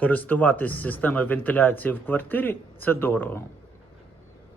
користуватись системою вентиляції в квартирі це дорого.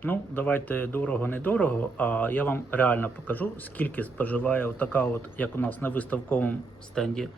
Ну, давайте дорого-недорого, а я вам реально покажу, скільки споживає така, от, як у нас на виставковому стенді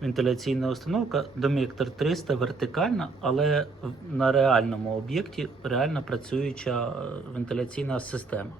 вентиляційна установка Доміктор 300 вертикальна, але на реальному об'єкті реально працююча е, вентиляційна система.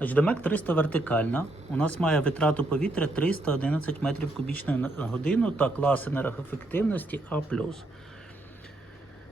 Домек 300 вертикальна. У нас має витрату повітря 311 метрів кубічної на годину та клас енергоефективності А.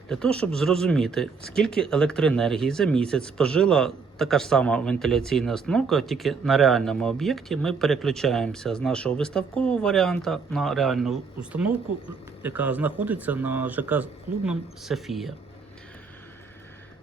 Для того, щоб зрозуміти, скільки електроенергії за місяць спожила така ж сама вентиляційна установка, тільки на реальному об'єкті, ми переключаємося з нашого виставкового варіанта на реальну установку, яка знаходиться на ЖК Клубном Софія.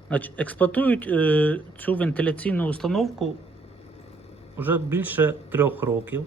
Значить, експлуатують е, цю вентиляційну установку вже більше трьох років.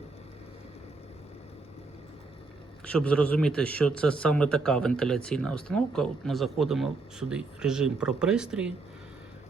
Щоб зрозуміти, що це саме така вентиляційна установка, от ми заходимо сюди в режим про пристрої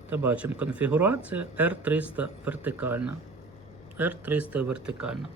та бачимо конфігурація R300 вертикальна. R300 вертикальна.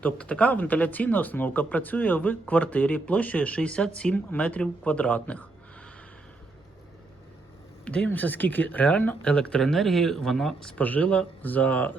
Тобто така вентиляційна установка працює в квартирі площею 67 метрів квадратних. Дивимося, скільки реально електроенергії вона спожила за,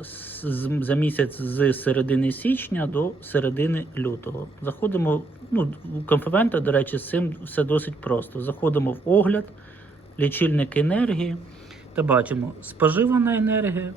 за місяць з середини січня до середини лютого. Заходимо ну, у конферента, до речі, з цим все досить просто. Заходимо в огляд, лічильник енергії та бачимо споживана енергія.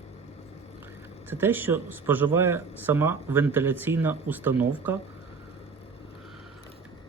Це те, що споживає сама вентиляційна установка.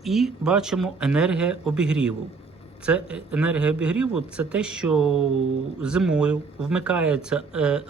І бачимо енергія обігріву. Це енергія обігріву це те, що зимою вмикається е,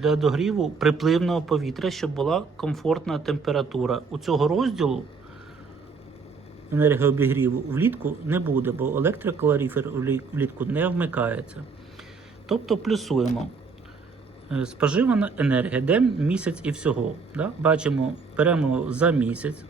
для догріву припливного повітря, щоб була комфортна температура. У цього розділу енергія обігріву влітку не буде, бо електрокалорифер влі- влітку не вмикається. Тобто плюсуємо. Е, Споживана енергія, день, місяць і всього. Да? Бачимо, беремо за місяць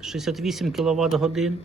68 кВт годин.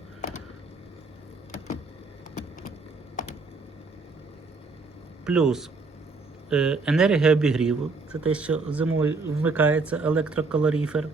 Плюс е, енергія обігріву. Це те, що зимою вмикається електрокалорифер.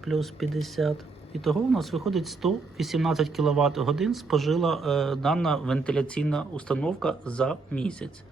Плюс 50. І того у нас виходить 118 кВт годин спожила е, дана вентиляційна установка за місяць.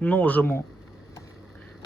Множимо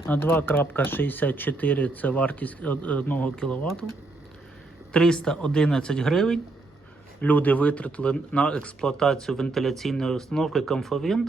на 2.64 це вартість 1 кВт. 311 гривень. Люди витратили на експлуатацію вентиляційної установки Comfovent.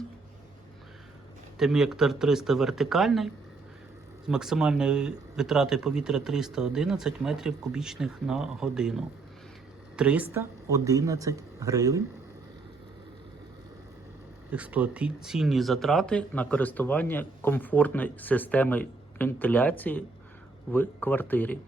Тем'єктор 300 вертикальний. З максимальною витратою повітря 311 метрів кубічних на годину. 311 гривень. Експлуатаційні затрати на користування комфортною системою вентиляції в квартирі.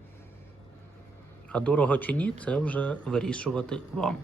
А дорого чи ні, це вже вирішувати вам.